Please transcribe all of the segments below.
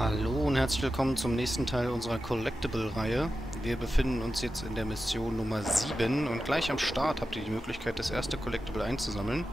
Hallo und herzlich willkommen zum nächsten Teil unserer Collectible-Reihe. Wir befinden uns jetzt in der Mission Nummer 7 und gleich am Start habt ihr die Möglichkeit, das erste Collectible einzusammeln,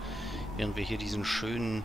während wir hier diesen schönen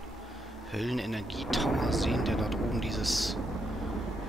Höllenenergie-Tower sehen, der dort oben dieses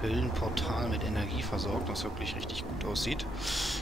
Höllenportal mit Energie versorgt, was wirklich richtig gut aussieht,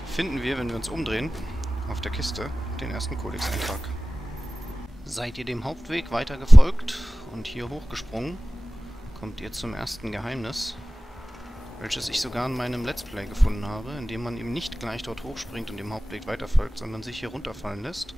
finden wir, wenn wir uns umdrehen, auf der Kiste den ersten Codex-Eintrag. Seid ihr dem Hauptweg weiter gefolgt und hier hochgesprungen, kommt ihr zum ersten Geheimnis, welches ich sogar in meinem Let's Play gefunden habe, indem man eben nicht gleich dort hochspringt und dem Hauptweg weiterfolgt, sondern sich hier runterfallen lässt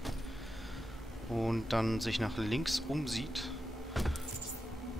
und dann sich nach links umsieht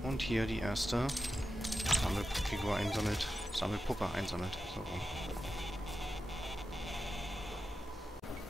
und hier die erste Sammelfigur einsammelt, Sammelpuppe einsammelt. So.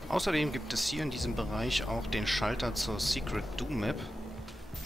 Außerdem gibt es hier in diesem Bereich auch den Schalter zur Secret Doom Map,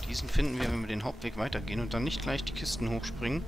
diesen finden wir, wenn wir den Hauptweg weitergehen und dann nicht gleich die Kisten hochspringen,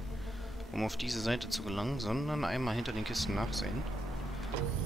um auf diese Seite zu gelangen, sondern einmal hinter den Kisten nachsehen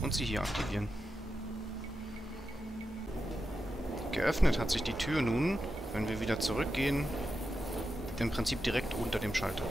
und sie hier aktivieren. Geöffnet hat sich die Tür nun, wenn wir wieder zurückgehen, im Prinzip direkt unter dem Schalter.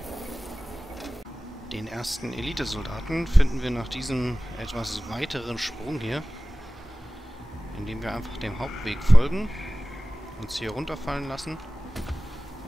Den ersten Elitesoldaten finden wir nach diesem etwas weiteren Sprung hier, indem wir einfach dem Hauptweg folgen, uns hier runterfallen lassen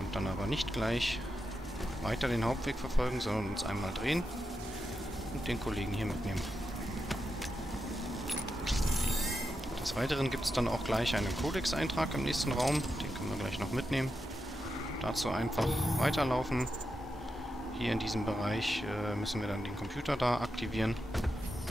und dann aber nicht gleich weiter den Hauptweg verfolgen, sondern uns einmal drehen und den Kollegen hier mitnehmen. Des Weiteren gibt es dann auch gleich einen Codex-Eintrag im nächsten Raum. Den können wir gleich noch mitnehmen. Dazu einfach weiterlaufen. Hier in diesem Bereich äh, müssen wir dann den Computer da aktivieren.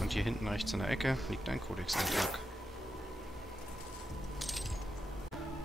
Und hier hinten rechts in der Ecke liegt ein Codex-Eintrag.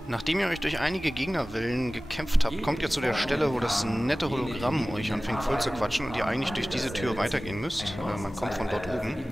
Nachdem ihr euch durch einige Gegnerwellen gekämpft habt, kommt ihr zu der Stelle, wo das nette Hologramm euch anfängt voll zu quatschen und ihr eigentlich durch diese Tür weitergehen müsst. Äh, man kommt von dort oben.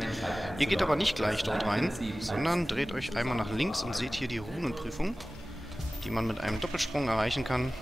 Ihr geht aber nicht gleich dort rein, sondern dreht euch einmal nach links und seht hier die Runenprüfung, die man mit einem Doppelsprung erreichen kann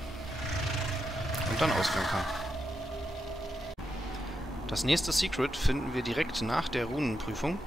und dann ausführen kann. Das nächste Secret finden wir direkt nach der Runenprüfung.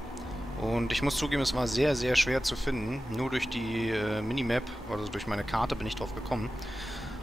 Und ich muss zugeben, es war sehr, sehr schwer zu finden. Nur durch die äh, Minimap, also durch meine Karte bin ich drauf gekommen.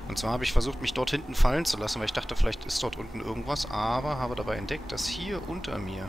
Und zwar habe ich versucht, mich dort hinten fallen zu lassen, weil ich dachte, vielleicht ist dort unten irgendwas, aber habe dabei entdeckt, dass hier unter mir,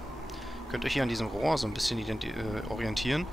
könnt ihr hier an diesem Rohr so ein bisschen äh, orientieren,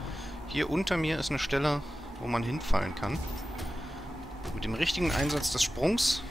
hier unter mir ist eine Stelle, wo man hinfallen kann. Mit dem richtigen Einsatz des Sprungs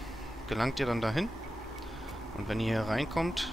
gelangt ihr dann dahin. Und wenn ihr hier reinkommt,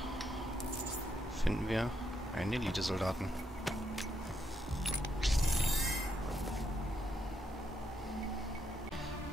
finden wir einen Elitesoldaten.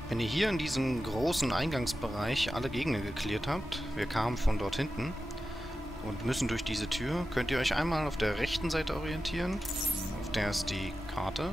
Wenn ihr hier in diesem großen Eingangsbereich alle Gegner geklärt habt, wir kamen von dort hinten und müssen durch diese Tür, könnt ihr euch einmal auf der rechten Seite orientieren, auf der es die Karte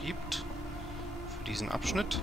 gibt für diesen Abschnitt.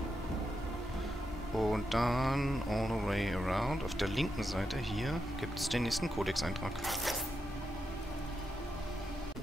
Und dann all the way around, auf der linken Seite hier, gibt es den nächsten Codex-Eintrag.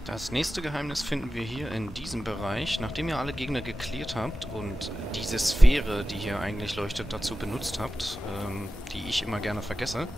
Das nächste Geheimnis finden wir hier in diesem Bereich. Nachdem ihr alle Gegner geklärt habt und diese Sphäre, die hier eigentlich leuchtet, dazu benutzt habt, ähm, die ich immer gerne vergesse,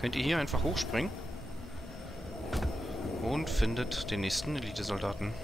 könnt ihr hier einfach hochspringen und findet den nächsten Elitesoldaten.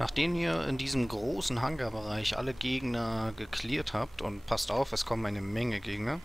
Nachdem ihr in diesem großen Hangarbereich alle Gegner geklärt habt, und passt auf, es kommen eine Menge Gegner,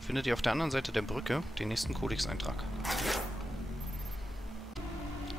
findet ihr auf der anderen Seite der Brücke den nächsten Codex-Eintrag.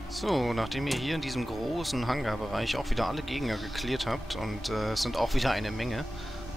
So, nachdem ihr hier in diesem großen Hangarbereich auch wieder alle Gegner geklärt habt und äh, es sind auch wieder eine Menge,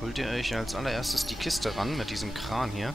holt ihr euch als allererstes die Kiste ran mit diesem Kran hier.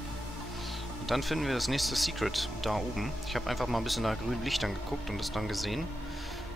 Und dann finden wir das nächste Secret da oben. Ich habe einfach mal ein bisschen nach grünen Lichtern geguckt und das dann gesehen.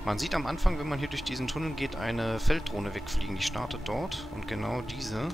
Man sieht am Anfang, wenn man hier durch diesen Tunnel geht, eine Felddrohne wegfliegen. Die startet dort und genau diese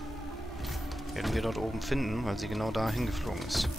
werden wir dort oben finden, weil sie genau da hingeflogen ist.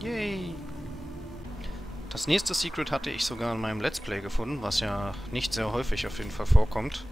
Yay! Das nächste Secret hatte ich sogar in meinem Let's Play gefunden, was ja nicht sehr häufig auf jeden Fall vorkommt.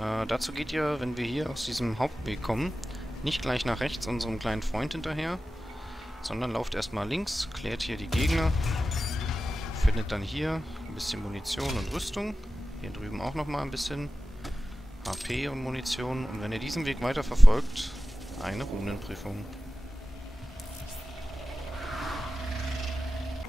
Äh, dazu geht ihr, wenn wir hier aus diesem Hauptweg kommen, nicht gleich nach rechts unserem kleinen Freund hinterher, sondern lauft erstmal links, klärt hier die Gegner, findet dann hier ein bisschen Munition und Rüstung, hier drüben auch nochmal ein bisschen HP und Munition und wenn ihr diesen Weg weiter verfolgt, eine Runenprüfung.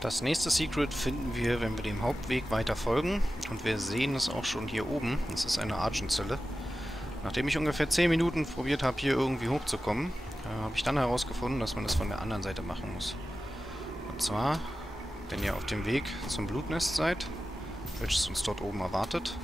Das nächste Secret finden wir, wenn wir dem Hauptweg weiter folgen. Und wir sehen es auch schon hier oben. Es ist eine Argent-Zelle. Nachdem ich ungefähr 10 Minuten probiert habe, hier irgendwie hochzukommen, Da habe ich dann herausgefunden, dass man das von der anderen Seite machen muss. Und zwar, wenn ihr auf dem Weg zum Blutnest seid, welches uns dort oben erwartet,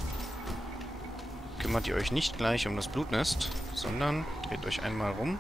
kümmert ihr euch nicht gleich um das Blutnest, sondern dreht euch einmal rum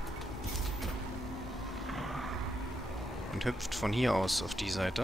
und hüpft von hier aus auf die Seite.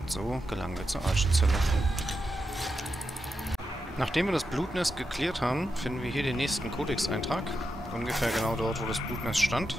Und so gelangen wir zur Arschenzelle. Nachdem wir das Blutnest geklärt haben, finden wir hier den nächsten Codex-Eintrag. Ungefähr genau dort, wo das Blutnest stand.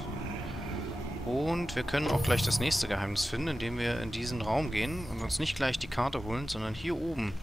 Und wir können auch gleich das nächste Geheimnis finden, indem wir in diesen Raum gehen und uns nicht gleich die Karte holen, sondern hier oben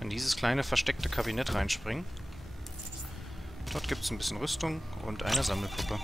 in dieses kleine versteckte Kabinett reinspringen. Dort gibt es ein bisschen Rüstung und eine Sammelpuppe.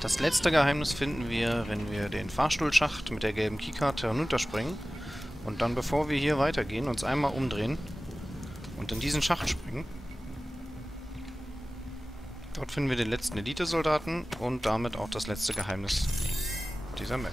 Das letzte Geheimnis finden wir, wenn wir den Fahrstuhlschacht mit der gelben Keykarte herunterspringen und dann, bevor wir hier weitergehen, uns einmal umdrehen und in diesen Schacht springen. Dort finden wir den letzten Elite-Soldaten und damit auch das letzte Geheimnis dieser Map.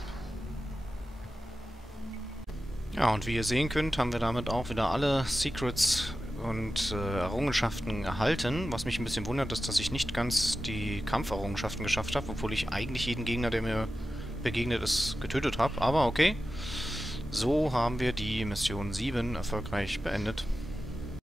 Ja, und wie ihr sehen könnt, haben wir damit auch wieder alle Secrets und äh, Errungenschaften erhalten. Was mich ein bisschen wundert, ist, dass ich nicht ganz die Kampferrungenschaften geschafft habe, obwohl ich eigentlich jeden Gegner, der mir begegnet ist, getötet habe. Aber okay. So haben wir die Mission 7 erfolgreich beendet.